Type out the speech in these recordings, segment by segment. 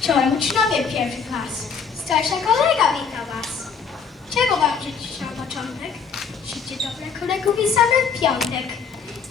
Czołem uczniowie pierwszych klas. Starsza kolega wita was. Czego wam życzyć na początek? Życzcie dobre kolegów i same w piątek.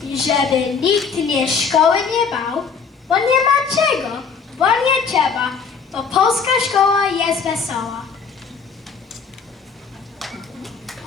Żeby nikt mnie szkoły nie bał, bo nie ma czego, bo nie trzeba, bo polska szkoła jest wesoła.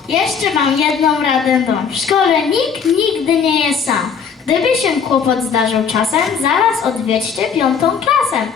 Jeszcze mam jedną radę dom. W szkole nikt nigdy nie jest sam. Gdyby się kłopot zdarzył czasem, zaraz odwiedźcie piątą klasę.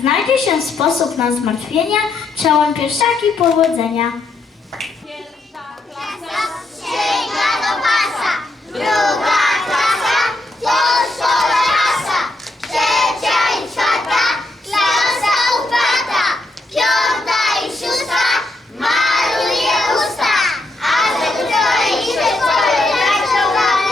Znajdzie się sposób na zmartwienia, czołem pierwszaki powodzenia.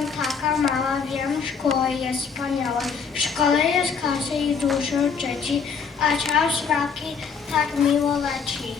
Jestem taka mała, wiem, szkoła jest wspaniała. W szkole jest kasy i dużo dzieci, a czas raki tak miło leci.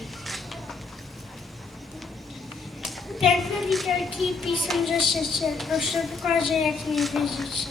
Piękne literki piszą, że się proszę pokażę, jak mi widzicie.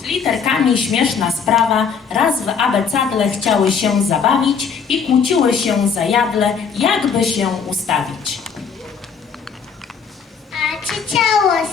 Z literkami śmieszna sprawa. Raz w abecadle chciały się zabawić i kłóciły się zajadle, jakby się ustawić. A czy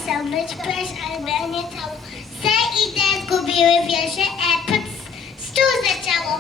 są być bez albo nie ciało? Se i D zgubiły wieże, e, p, stu zaczęło.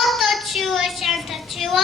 Otoczyło się, toczyło,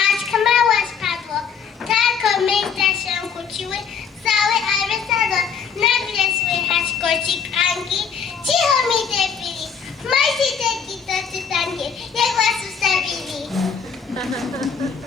aż małe spadło. Tak miejsca się kłóciły, cały alwesador. Nagle słychać kocik Angi. Cicho mi chwili, majcie te to czytanki, jak was ustawili.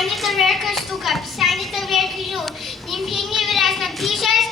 Pisanie to wielka sztuka, pisanie to wielki żółt. Nim pięknie wyraźnie piszesz,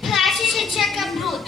placi się czeka brud.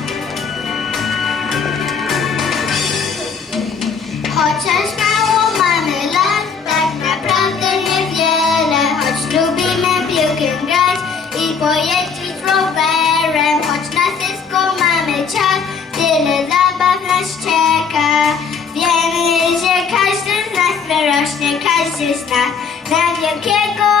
Wielkiego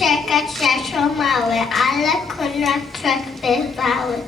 czekać zaczął mały, ale konaczek bywały.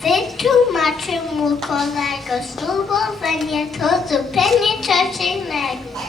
Wytłumaczył mu kolego, ślubowanie to zupełnie coś innego.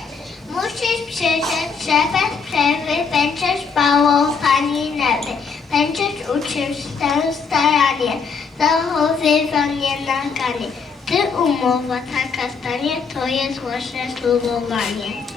Musisz przyjrzeć, że bez przerwy będziesz bałą pani Newy. Będziesz uczył się staranie, zachowywanie naganie. Gdy umowa taka stanie, to jest właśnie ślubowanie.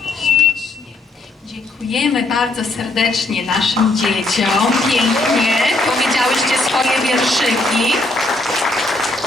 Dziękujemy bardzo serdecznie naszym dzieciom. Pięknie powiedziałyście swoje wierszyki.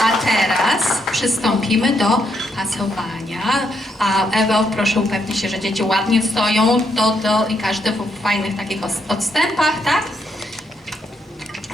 A teraz przystąpimy do pasowania. A Ewa, proszę upewnić się, że dzieci ładnie stoją do, do, i każdy w fajnych takich odstępach, tak?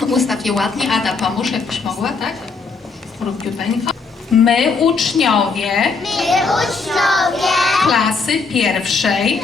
Ustaw je ładnie. Ada, pomóż, jakbyś mogła, tak? Króciuteńko. My, uczniowie My uczniowie klasy pierwszej klasy pierwszej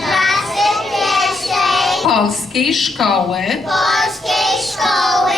Polskiej Szkoły. Polskiej Szkoły.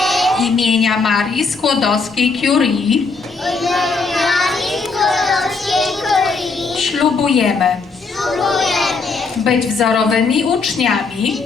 Imienia Marii Skłodowskiej-Curie imienia Nikolowskiej Kurii ślubujemy. Ślubujemy. Być wzorowymi uczniami,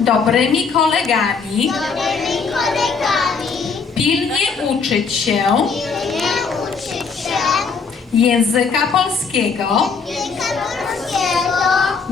dobrymi kolegami, dobrymi kolegami, pilnie uczyć się. Nie uczyć się. Języka polskiego,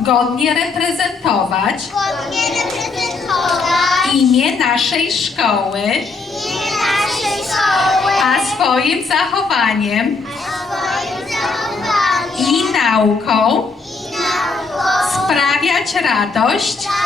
godnie reprezentować godnie reprezentować imię naszej szkoły, imię naszej szkoły, a swoim zachowaniem a swoim zachowaniem i nauką i nauką sprawiać radość dawać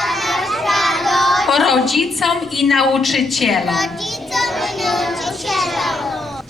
radość rodzicom i nauczycielom. rodzicom i nauczycielom.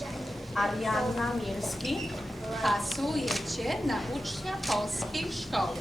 Arianna Mirski. Pasujecie na ucznia polskiej szkoły.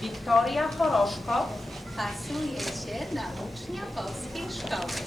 Wiktoria Choroszko. Pasujecie na ucznia polskiej szkoły.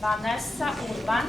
Vanessa Urban.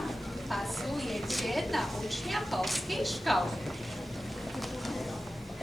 Pasujecie na ucznia polskiej szkoły.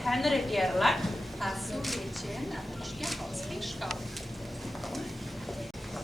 Henry Gierlak. Pasujecie na ucznia polskiej szkoły.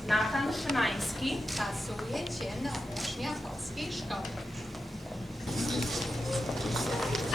Nathan Szymański. Pasujecie na ucznia polskiej szkoły.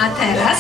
A teraz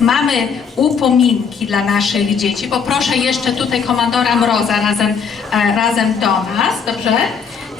mamy upominki dla naszych dzieci. Poproszę jeszcze tutaj komandora Mroza razem, e, razem do nas, dobrze?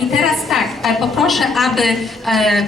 I teraz tak, e, poproszę, aby e,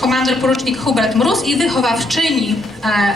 komandor porucznik Hubert Mróz i wychowawczyni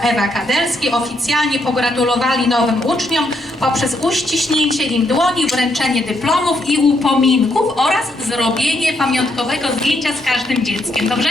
Ewa Kadelski oficjalnie pogratulowali nowym uczniom poprzez uściśnięcie im dłoni, wręczenie dyplomów i upominków oraz zrobienie pamiątkowego zdjęcia z każdym dzieckiem, dobrze?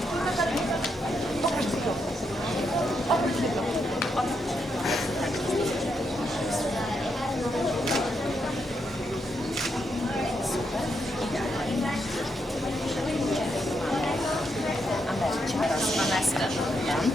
Vanessa Urban.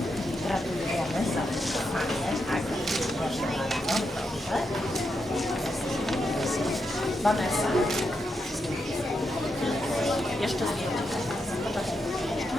Gratulujemy za wychowanie. Tak, proszę bardzo. Proszę. Vanessa. Jeszcze zdjęcie. Poczekaj. Jeszcze.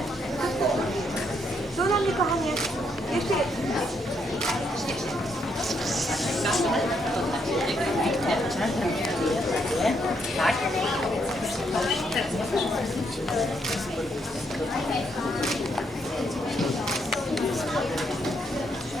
Tu na mnie, kochanie. Jeszcze. Tak.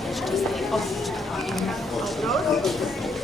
Jeszcze zdjęcie. Odwróć. jeszcze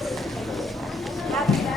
Gracias.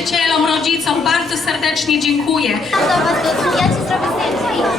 Nauczycielom, rodzicom. Bardzo serdecznie dziękuję. Ja.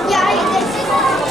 Ja.